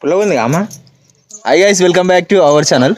పుల్లగుంది అమ్మ hi guys welcome back to our channel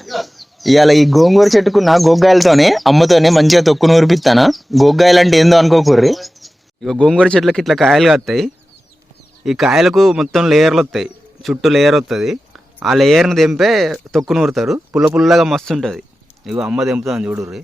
ఇవాళ ఈ గోంగూర చెట్టుకున్న గోగ్గాయలతోనే అమ్మతోనే మంచిగా తొక్కు నూరిపిస్తానా గోగ్గాయలు అంటే ఏందో అనుకోకూర్రి. ఇక గోంగూర చెట్లకి ఇట్లా కాయలు కాస్తాయి ఈ కాయలకు మొత్తం లేయర్లు వస్తాయి చుట్టూ లేయర్ వస్తుంది ఆ లేయర్ని తెంపే తొక్కు నూరుతారు. పుల్ల పుల్లగా మస్తు ఉంటుంది ఇక అమ్మ తెంపుతుంది చూడుర్రి.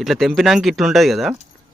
ఇట్లా తెంపినాక ఇట్లుంటుంది కదా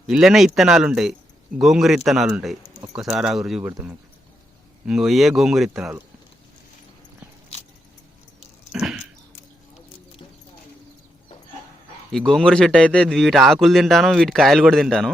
ఇల్లనే ఇత్తనాలు ఉంటాయి గోంగూర ఇత్తనాలు ఉంటాయి ఒక్కసారి ఆగురు చూపెడతాం మీకు. ఇంకో ఏ గోంగూర ఇత్తనాలు? ఈ గోంగూర చెట్టు అయితే వీటి ఆకులు తింటాను వీటి కాయలు కూడా తింటాను.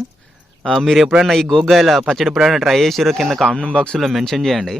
మీరు ఎప్పుడైనా ఈ గోగ్గాయల పచ్చడి ఎప్పుడైనా ట్రై చేసారో కింద కామెంట్ బాక్స్లో మెన్షన్ చేయండి.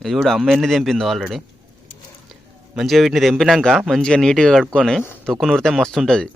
ఇది చూడు అమ్మ ఎన్ని తెంపిందో ఆల్రెడీ. మంచిగా వీటిని తెంపినాక మంచిగా నీట్గా కడుక్కొని తొక్కు నూరితే మస్తు ఉంటుంది.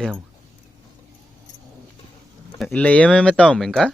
లేము ఇలా ఏమేమి ఎత్తామమ్మ ఇంకా?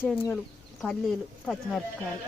శనగలు పల్లీలు పచ్చిమిరపకాయలు.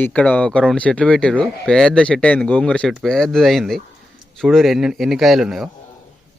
ఇక్కడ ఒక రెండు చెట్లు పెట్టారు పెద్ద చెట్టు అయింది గోంగూర చెట్టు పెద్దది అయింది. చూడు ఎన్ని ఎన్ని కాయలు ఉన్నాయో.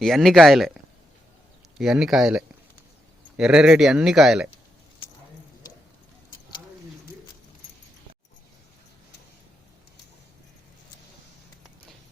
ఇవన్నీ కాయలే. ఇవన్నీ కాయలే. ఎర్ర రేటు అన్ని కాయలే.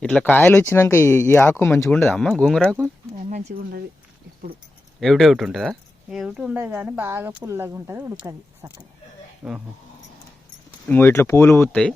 ఇట్లా కాయలు వచ్చినాక ఈ ఆకు మంచిగా ఉండదా అమ్మ? గోంగూర ఆకు మంచిగా ఉండదు ఇప్పుడు. ఉంటుందా? ఉండదు కానీ బాగా పుల్లగా ఉంటుంది ఉడకది చక్కగా. ఇంకో ఇట్లా పూలు పూస్తాయి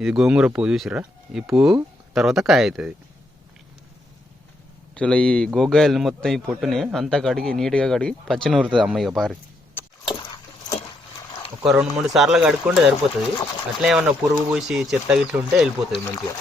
ఇది గోంగూర పువ్వు చూసిరా ఈ పువ్వు తర్వాత కాయ అవుతుంది. చూడ ఈ గోగాయలు మొత్తం ఈ పొట్టుని అంతా కడిగి నీట్గా కడిగి పచ్చి నూరుతుంది అమ్మ ఇక పారి. ఒక రెండు మూడు సార్లు కడుక్కుంటే సరిపోతుంది. అట్లా ఏమన్నా పురుగు పూసి చెత్త గిట్ల ఉంటే వెళ్ళిపోతుంది మంచిగా.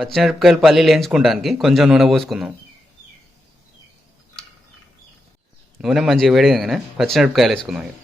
పచ్చిమిరపకాయలు పల్లీలు వేయించుకోవడానికి కొంచెం నూనె పోసుకుందాం. నూనె మంచిగా వేడిగానే పచ్చిమిరపకాయలు వేసుకుందాం ఇక.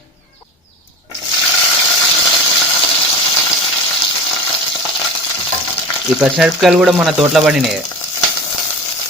ఈ పచ్చిమిరపకాయలు కూడా మన తోటలో పడినాయి.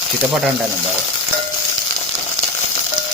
చిటపట అంటాను బాగా.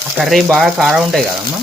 ఆ కర్రీ బాగా కారం ఉంటాయి కదమ్మా.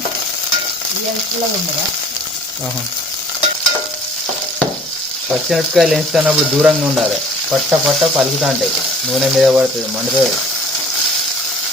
పచ్చిమిరపకాయలు వేస్తున్నప్పుడు దూరంగా ఉండాలి. పట్ట పట్ట పలుకుతా ఉంటాయి నూనె మీద పడుతుంది మండుతుంది.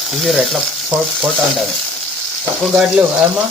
చూసారు ఎట్లా పొట్ పొట్ట అంటారు. తక్కువ ఘాట్లు కదమ్మా?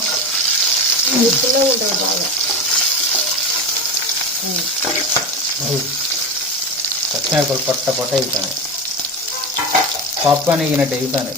పచ్చిమిరపకాయలు పొట్ట పొట్ట ఎగుతాయి పాప్కార్న్ ఎగినట్టు ఎగుతాయి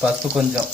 పసుపు కొంచెం.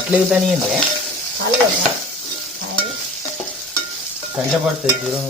ఎట్లా కాలేదు కాయ కంచె పడుతుంది దూరం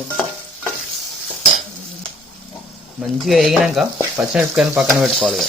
మంచిగా వేగినాక పచ్చిమిరపకాయలు పక్కన పెట్టుకోవాలి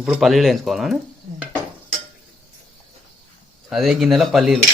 ఇప్పుడు పల్లీలు వేసుకోవాలా అదే గిన్నెలో పల్లీలు.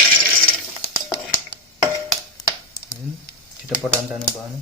చిట్టపట అంటాను బాగా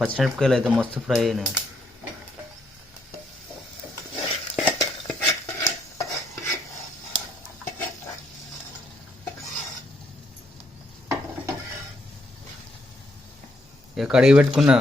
పచ్చిమిరపకాయలు అయితే మస్తు ఫ్రై అయినాయి. ఇక కడిగి పెట్టుకున్న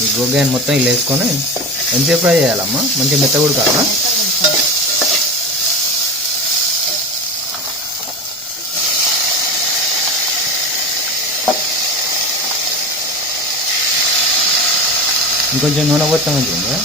ఈ మొత్తం ఇలా వేసుకొని ఎంతసేపు ఫ్రై చేయాలమ్మా. మంచిగా మెత్త ఉడకాలా ఇంకొంచెం నూనె పోతే మంచిగా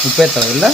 ఉప్పు వేస్తావు ఇలా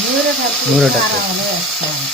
నూనె కలిపి నూనె తక్కువ. కారం అనేది వేస్తాను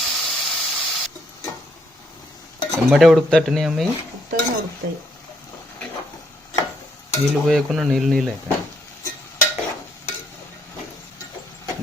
ఎమ్మటే ఉడుకుతట్టున్నాయి అమ్మాయి ఉత్తగానే ఉడుకుతాయి. నీళ్ళు పోయకుండా నీళ్ళు నీళ్ళు అవుతాయి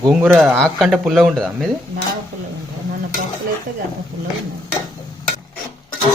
గోంగూర ఆకు కంటే పుల్లగా ఉంటుంది అమ్మది? బాగా పుల్లగా ఉంటుంది. మొన్న పప్పులు అయితే గంట పుల్లగా ఉంది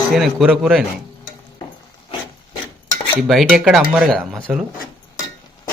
తినే కూర కూర అయినాయి. ఈ బయట ఎక్కడ అమ్మరు కదా అమ్మ అసలు?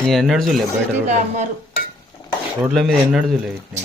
నేను ఎన్నడూ చూడలే బయట రోడ్ల అమ్మారు. రోడ్ల మీద ఎన్నడూ చూడలే వీటిని.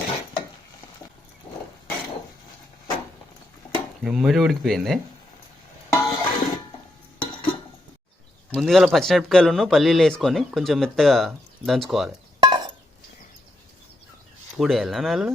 ఎమ్మడి ఉడికిపోయింది. ముందుగా పచ్చిమిరపకాయలను పల్లీలు వేసుకొని కొంచెం మెత్తగా దంచుకోవాలి. పూడేయాలా నాలుగు?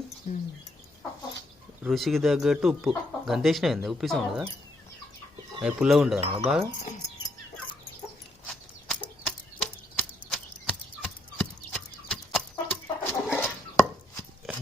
రుచికి తగ్గట్టు ఉప్పు. గంతేసినా ఉప్పిస్తాం కదా అవి పుల్లగా ఉంటుంది అన్న బాగా?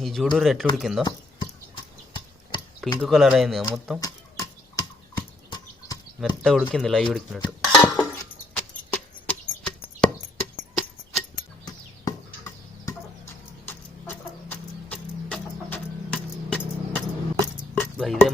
ఈ జూడూరు ఎట్లా ఉడికిందో. పింక్ కలర్ అయింది మొత్తం. మెత్త ఉడికింది లై ఉడికినట్టు.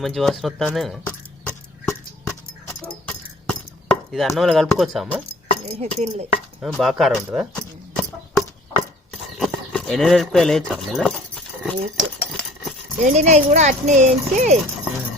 మంచి వాసన వస్తుంది ఇది అన్నంలో కలుపుకోవచ్చా అమ్మ? బాగా కారం ఉంటుందా? ఎండిమిరపకాయలు వేయచ్చా మళ్ళీ. ఎండినవి కూడా అట్నే వేయించి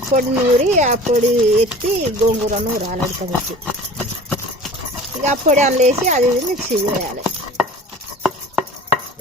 పొడి నూరి ఆ పొడి ఎత్తి గోంగూర నూరాలి ఉడకబెట్టి ఇక ఆ పొడి అందులో వేసి అది మిక్సీ చేయాలి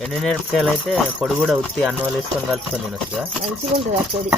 ఎండిమిరపకాయలు అయితే పొడి కూడా ఉత్తి అన్నంలో వేసుకొని కలుపుకొని తినొచ్చుగా? మంచిగా ఉంటుంది ఆ పొడి.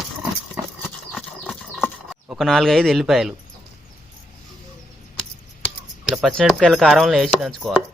ఒక నాలుగైదు ఎల్లిపాయలు. ఇట్లా పచ్చిమిరపకాయల కారంలో వేసి దంచుకోవాలి.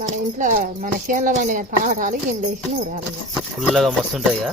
మన ఇంట్లో మన చేనులో పండిన టమాటాలు ఇందులో వేసి నూరాలి. ఫుల్గా మస్తు ఉంటుంది కదా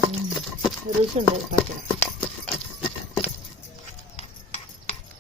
రుచి ఉంటుంది పచ్చడి.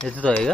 ఎత్తుతావు ఇక?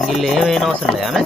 వీళ్ళు ఏమైనా అవసరం లేదా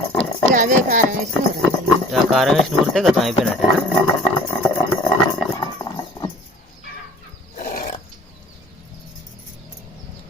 అదే కారం వేసి ఆ కారం వేసి నూరితే గతం అయిపోయినట్టేనా?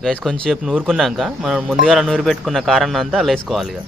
గైస్ కొంచెంసేపు నూరుకున్నాక మనం ముందుగా నూరి పెట్టుకున్న కారం అంతా అలా వేసుకోవాలి ఇక.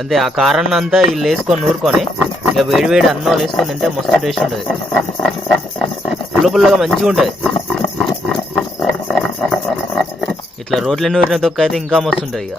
అంతే ఆ కారాన్ని అంతా వీళ్ళు వేసుకొని నూరుకొని ఇక వేడి వేడి అన్నం వేసుకొని తింటే మస్తు టేస్ట్ ఉంటుంది. పుల్ల పుల్లగా మంచిగా ఉంటుంది. ఇట్లా రోడ్లను ఊరిన తొక్క అయితే ఇంకా మస్తు ఉంటుంది ఇక.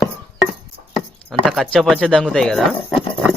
అంతా కచ్చ పచ్చ దంగుతాయి కదా.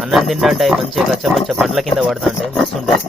అన్నం తింటే మంచిగా కచ్చ పచ్చ పండ్ల కింద పడుతుంటాయి మస్తు ఉంటాయి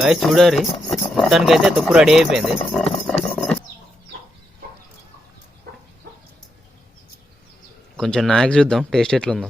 గాయ చూడరి మొత్తానికైతే తొక్కు రెడీ అయిపోయింది. కొంచెం నాయకు చూద్దాం టేస్ట్ ఎట్లుందో.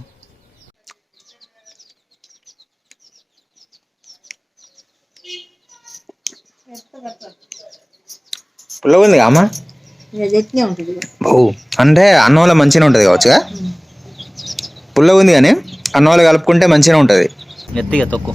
పుల్లగా ఉంది అమ్మ. ఓ అంటే అన్నంలో మంచిగా ఉంటుంది కావచ్చుగా పుల్లగా ఉంది కానీ అన్నంలో కలుపుకుంటే మంచిగా ఉంటుంది. మెత్తిగా తొక్కు.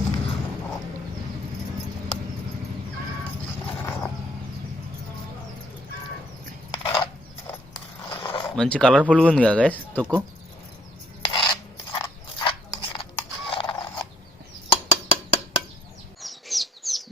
మంచి కలర్ఫుల్గా ఉంది కదా గైస్ తొక్కు.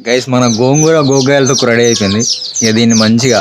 గైస్ మన గోంగూర గోగాయలతో రెడీ అయిపోయింది. ఇక దీన్ని మంచిగా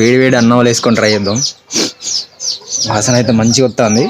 వేడి వేడి అన్నం వేసుకొని ట్రై చేద్దాం. వాసన అయితే మంచిగా వస్తుంది.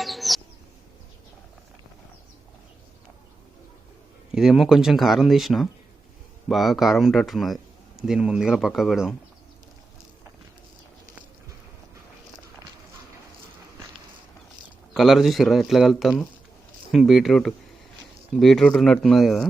ఇదేమో కొంచెం కారం తీసిన బాగా కారం ఉంటట్టున్నది దీన్ని ముందుగా పక్క పెడదాం. కలర్ చూసిర్రా? ఎట్లా కలుపుతాను బీట్రూట్ బీట్రూట్ ఉన్నట్టున్నది కదా.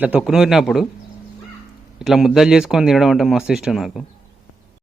ఇట్లా తొక్కు నూరినప్పుడు ఇట్లా ముద్దలు చేసుకొని తినడం అంటే మస్తు ఇష్టం నాకు.